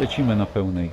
Lecimy na pełnej.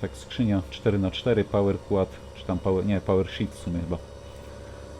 Tak, skrzynia 4x4, power quad, czy tam power, nie, power sheet w sumie chyba.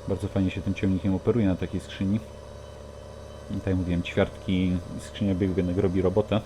Bardzo fajnie się tym ciągnikiem operuje na takiej skrzyni. I tak jak mówiłem, ćwiartki i skrzynia biegłych robi robotę.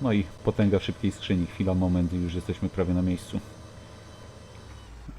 No i potęga szybkiej skrzyni. Chwila, moment i już jesteśmy prawie na miejscu.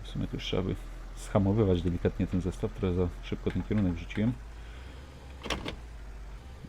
W sumie tu już trzeba by schamowywać delikatnie ten zestaw, trochę za szybko ten kierunek wrzuciłem.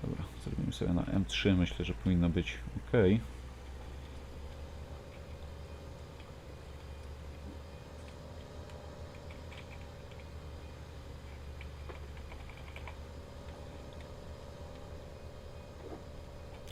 Dobra, zrobimy sobie na M3, myślę, że powinno być ok.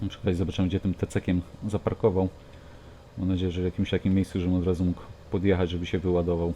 Przykład zobaczymy, gdzie tym tecekiem zaparkował. Mam nadzieję, że w jakimś takim miejscu, żebym od razu mógł podjechać, żeby się wyładował.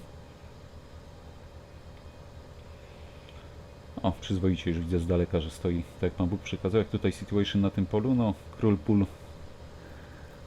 O, przyzwoicie już widzę z daleka, że stoi tak jak Pan Bóg przykazał. Jak tutaj situation na tym polu, no król pól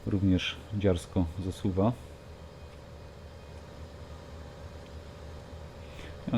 również dziarsko zasuwa.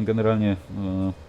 Generalnie e,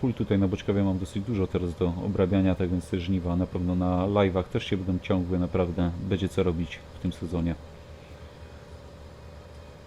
pól tutaj na Boczkowie mam dosyć dużo teraz do obrabiania, tak więc te żniwa na pewno na live'ach też się będą ciągły, naprawdę będzie co robić w tym sezonie.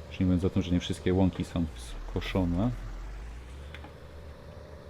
Już nie mówiąc o tym, że nie wszystkie łąki są skoszone.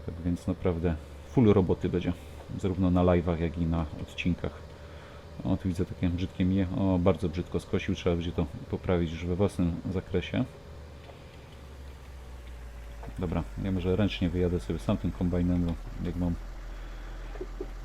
Tak więc naprawdę full roboty będzie, zarówno na live'ach, jak i na odcinkach. O, tu widzę takie brzydkie mije. O, bardzo brzydko skosił, trzeba będzie to poprawić już we własnym zakresie. Dobra, ja może ręcznie wyjadę sobie sam tym kombajnem, bo jak mam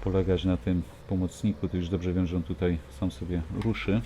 polegać na tym pomocniku, to już dobrze wiem, że on tutaj sam sobie ruszy.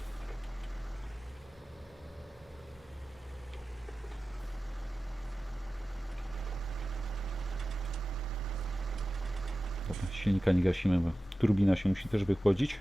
Silnika nie gasimy, bo turbina się musi też wychłodzić.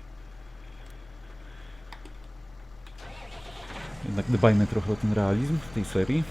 Jednak dbajmy trochę o ten realizm w tej serii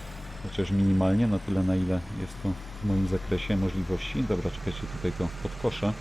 chociaż minimalnie, na tyle na ile jest to w moim zakresie możliwości. Dobra, czekajcie, tutaj to podkoszę.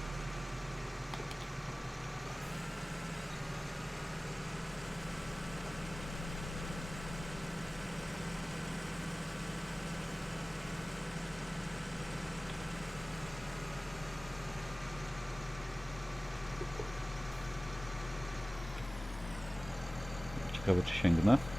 Ciekawe, czy sięgnę.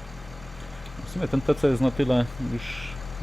W sumie ten TC jest na tyle już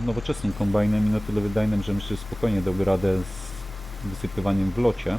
nowoczesnym kombajnem i na tyle wydajnym, że myślę, że spokojnie dałby radę z wysypywaniem w locie.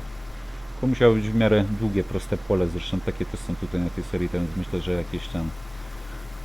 Tylko musiało być w miarę długie, proste pole, zresztą takie też są tutaj na tej serii, więc myślę, że jakieś tam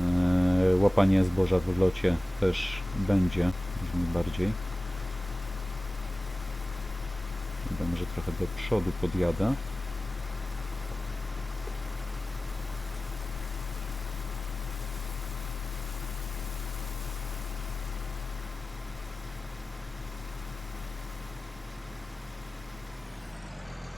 e, łapanie zboża w locie też będzie, jak najbardziej. Chyba może trochę do przodu podjadę.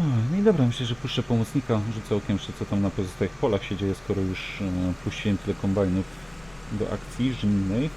No i dobra, myślę, że puszczę pomocnika, rzucę okiem jeszcze co tam na pozostałych polach się dzieje, skoro już e, puściłem tyle kombajnów do akcji żniwnej.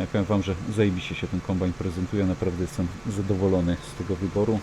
Ja powiem Wam, że zajebiście się ten kombajn prezentuje, naprawdę jestem zadowolony z tego wyboru.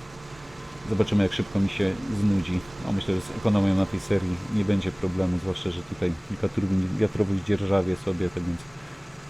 Zobaczymy jak szybko mi się znudzi. A myślę, że z ekonomią na tej serii nie będzie problemu, zwłaszcza, że tutaj kilka turbin wiatrowych dzierżawie sobie, tak więc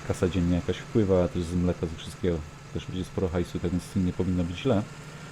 kasa dziennie jakaś wpływa, a też z mleka, ze wszystkiego też będzie sporo hajsu, tak więc z tym nie powinno być źle.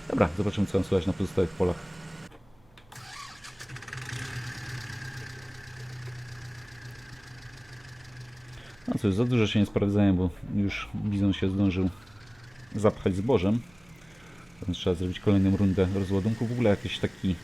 Dobra, zobaczymy co mam słychać na pozostałych polach. No cóż, za dużo się nie sprawdzają, bo już Bizon się zdążył zapchać zbożem. Więc trzeba zrobić kolejną rundę rozładunku. W ogóle jakiś taki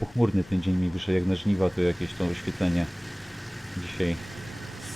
pochmurny ten dzień mi wyszedł jak na żniwa, to jakieś to oświetlenie dzisiaj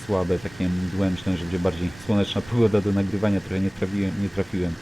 słabe, takie mdłe. Myślałem, że będzie bardziej słoneczna pogoda do nagrywania, trochę nie trafiłem. Nie trafiłem.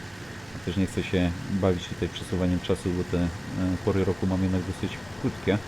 A też nie chcę się bawić tutaj przesuwaniem czasu, bo te e, pory roku mam jednak dosyć krótkie.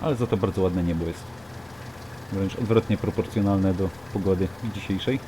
Ale za to bardzo ładne niebo jest. Wręcz odwrotnie proporcjonalne do pogody dzisiejszej.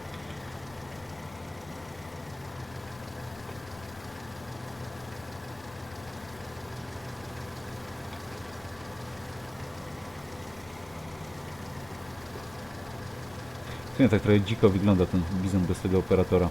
Sumie tak trochę dziko wygląda ten bizon bez tego operatora.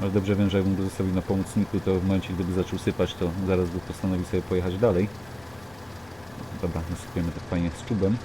Ale dobrze wiem, że jakbym go zostawił na pomocniku, to w momencie, gdyby zaczął sypać, to zaraz by postanowił sobie pojechać dalej. Dobra, nasypiemy tak fajnie z czubem.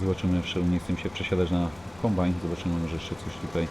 Zobaczymy jeszcze, nie chcę się przesiadać na kombajn. Zobaczymy, może jeszcze coś tutaj...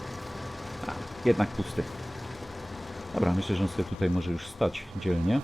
A, jednak pusty. Dobra, myślę, że on sobie tutaj może już stać dzielnie.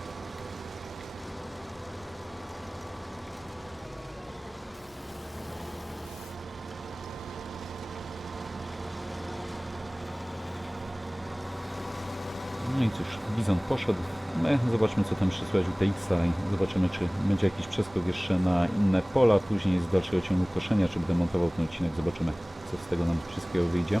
No i cóż, Bizon poszedł. My zobaczmy co tam przysłać u TX-a i zobaczymy czy będzie jakiś przeskok jeszcze na inne pola, później z dalszego ciągu koszenia, czy będę montował ten odcinek, zobaczymy co z tego nam wszystkiego wyjdzie.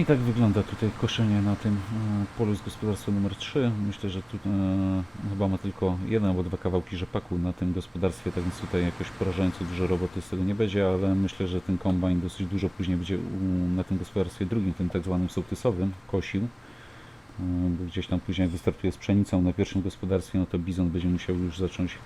I tak wygląda tutaj koszenie na tym e, polu z gospodarstwa numer 3. Myślę, że tu e, chyba ma tylko jeden albo dwa kawałki rzepaku na tym gospodarstwie, tak więc tutaj jakoś porażająco dużo roboty z tego nie będzie, ale myślę, że ten kombajn dosyć dużo później będzie u, na tym gospodarstwie drugim, tym tak zwanym sołtysowym, kosił. E, Bo gdzieś tam później wystartuje z pszenicą na pierwszym gospodarstwie, no to bizon będzie musiał już zacząć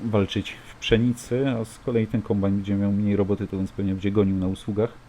walczyć w pszenicy, a z kolei ten kombajn będzie miał mniej roboty, to więc pewnie będzie gonił na usługach.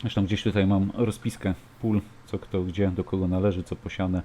Zresztą gdzieś tutaj mam rozpiskę pól, co kto gdzie, do kogo należy, co posiane.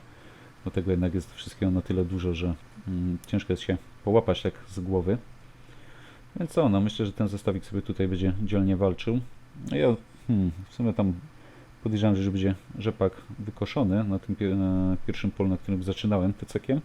Do tego jednak jest wszystkiego na tyle dużo, że mm, ciężko jest się połapać tak z głowy. Więc co, no myślę, że ten zestawik sobie tutaj będzie dzielnie walczył. No ja hmm, w sumie tam podejrzewam, że będzie rzepak wykoszony na tym na pierwszym polu, na którym zaczynałem tycekiem.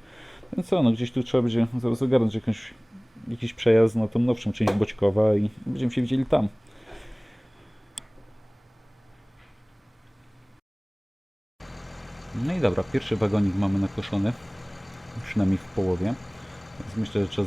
Więc co, no gdzieś tu trzeba będzie zaraz ogarnąć jakąś, jakiś przejazd na tą nowszą część Boćkowa i będziemy się widzieli tam. No i dobra, pierwszy wagonik mamy nakoszony, przynajmniej w połowie. Więc myślę, że czas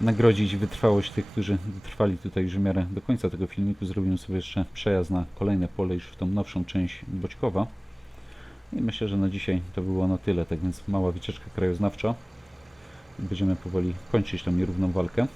nagrodzić wytrwałość tych, którzy wytrwali tutaj już w miarę do końca tego filmiku. Zrobimy sobie jeszcze przejazd na kolejne pole, już w tą nowszą część Boćkowa. I myślę, że na dzisiaj to było na tyle, tak więc mała wycieczka krajoznawcza. Będziemy powoli kończyć tą nierówną walkę.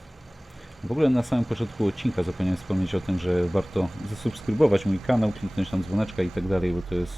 W ogóle na samym początku odcinka zapomniałem wspomnieć o tym, że warto zasubskrybować mój kanał, kliknąć tam dzwoneczka i tak dalej, bo to jest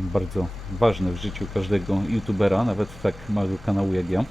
bardzo ważne w życiu każdego youtubera, nawet tak małego kanału jak ja.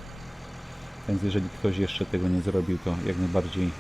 Więc jeżeli ktoś jeszcze tego nie zrobił, to jak najbardziej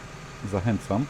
zachęcam.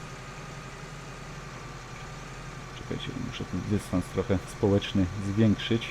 Czekajcie, muszę ten dystans trochę społeczny zwiększyć.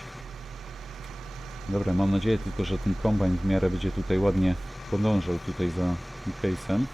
Dobra, mam nadzieję tylko, że ten kombajn w miarę będzie tutaj ładnie podążał tutaj za case'em.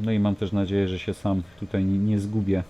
No i mam też nadzieję, że się sam tutaj nie, zgubię.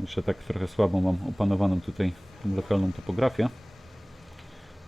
Jeszcze tak trochę słabo mam opanowaną tutaj lokalną topografię.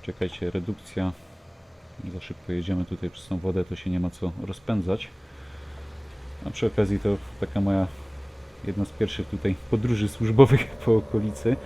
Czekajcie, redukcja. Za szybko jedziemy tutaj przez tą wodę, to się nie ma co rozpędzać. A przy okazji to taka moja jedna z pierwszych tutaj podróży służbowych po okolicy.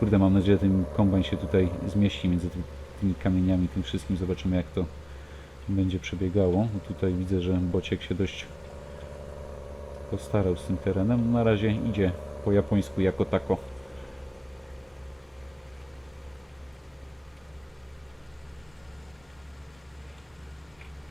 Kurde, mam nadzieję, że ten kombajn się tutaj zmieści między tymi, kamieniami, tym wszystkim. Zobaczymy jak to będzie przebiegało. Tutaj widzę, że Bociek się dość postarał z tym terenem. Na razie idzie po japońsku jako tako.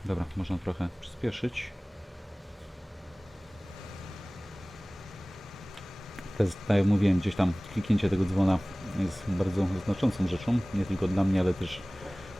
Dobra, można trochę przyspieszyć. Jest, tak jak mówiłem, gdzieś tam kliknięcie tego dzwona jest bardzo znaczącą rzeczą, nie tylko dla mnie, ale też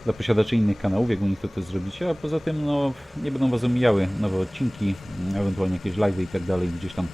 dla posiadaczy innych kanałów, jak u nich to też zrobicie, a poza tym no, nie będą Was omijały nowe odcinki, ewentualnie jakieś live i tak dalej, gdzieś tam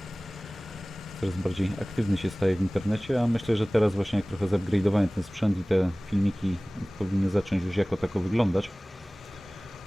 coraz bardziej aktywny się staje w internecie, a myślę, że teraz właśnie jak trochę zupgrade'owałem ten sprzęt i te filmiki powinny zacząć już jako tako wyglądać,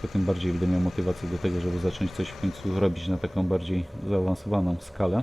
to tym bardziej będę miał motywację do tego, żeby zacząć coś w końcu robić na taką bardziej zaawansowaną skalę.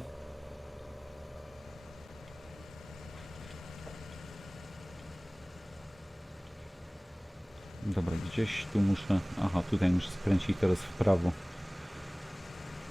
Dobra, gdzieś tu muszę... Aha, tutaj muszę skręcić teraz w prawo.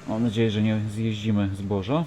Mam nadzieję, że nie zjeździmy zboża.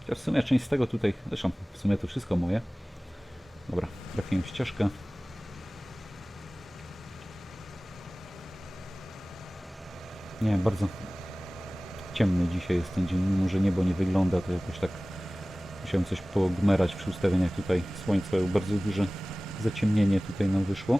Chociaż w sumie część z tego tutaj... Zresztą w sumie to wszystko moje. Dobra, trafiłem w ścieżkę. Nie, bardzo ciemny dzisiaj jest ten dzień, mimo że niebo nie wygląda, to jakoś tak musiałem coś pogmerać przy ustawieniach tutaj słońca, bardzo duże zaciemnienie tutaj nam wyszło.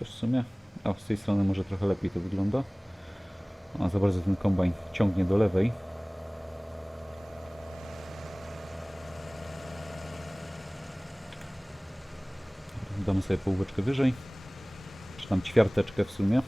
Chociaż w sumie, a z tej strony może trochę lepiej to wygląda. A za bardzo ten kombajn ciągnie do lewej. Damy sobie połóweczkę wyżej. Czy tam ćwiarteczkę w sumie.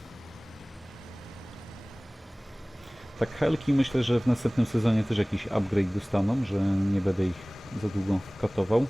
Tak helki myślę, że w następnym sezonie też jakiś upgrade dostaną, że nie będę ich za długo katował.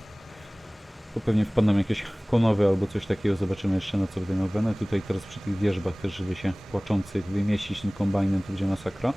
To pewnie wpadną jakieś konowe albo coś takiego, zobaczymy jeszcze na co będę wenę. Tutaj teraz przy tych wierzbach też, żeby się płaczących wymieścić tym kombajnem, to będzie masakra.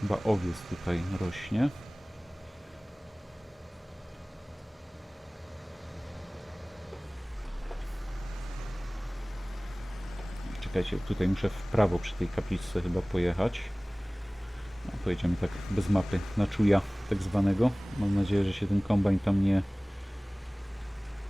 Chyba owiec tutaj rośnie. Czekajcie, tutaj muszę w prawo przy tej kapliczce chyba pojechać. No, pojedziemy tak bez mapy na czuja tak zwanego. Mam nadzieję, że się ten kombajn tam nie...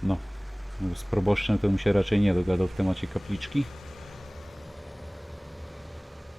No, z proboszczem to bym się raczej nie dogadał w temacie kapliczki.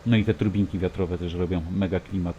No i te turbinki wiatrowe też robią mega klimat.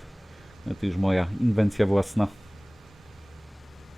No To już moja inwencja własna.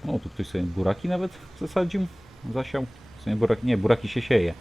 O, tu ktoś sobie buraki nawet zasadził, zasiał. W sumie buraki, nie, buraki się sieje,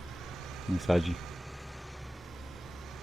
nie sadzi.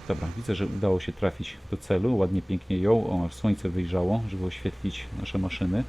Dobra, widzę, że udało się trafić do celu. Ładnie, pięknie ją. O, słońce wyjrzało, żeby oświetlić nasze maszyny.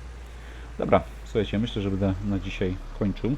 Dobra, słuchajcie, myślę, że będę na dzisiaj kończył.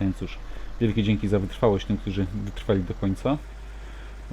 Więc cóż, wielkie dzięki za wytrwałość tym, którzy wytrwali do końca.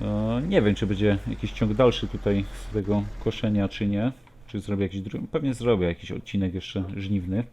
E, Nie wiem, czy będzie jakiś ciąg dalszy tutaj z tego koszenia, czy nie. Czy zrobię jakiś drugi. Pewnie zrobię jakiś odcinek jeszcze żniwny.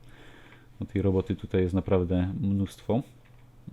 Bo tej roboty tutaj jest naprawdę mnóstwo.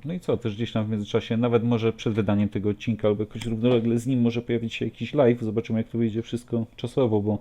No i co, też gdzieś tam w międzyczasie, nawet może przed wydaniem tego odcinka albo jakoś równolegle z nim może pojawić się jakiś live. Zobaczymy jak to wyjdzie wszystko czasowo, bo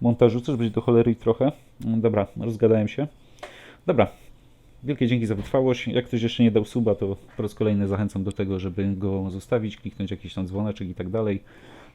montażu też będzie do cholery i trochę. Mm, Dobra, rozgadałem się. Dobra, wielkie dzięki za wytrwałość. Jak ktoś jeszcze nie dał suba, to po raz kolejny zachęcam do tego, żeby go zostawić, kliknąć jakiś tam dzwoneczek i tak dalej.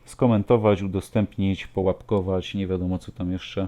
Skomentować, udostępnić, połapkować, nie wiadomo co tam jeszcze.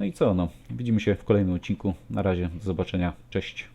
No i co, no, widzimy się w kolejnym odcinku. Na razie, do zobaczenia, cześć.